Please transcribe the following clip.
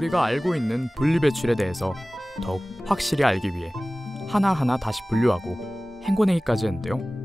우리가 알고 있는 분리배출에 대해서 더욱 확실히 알기 위해 하나하나 다시 분류하고 행고내기까지 했는데요.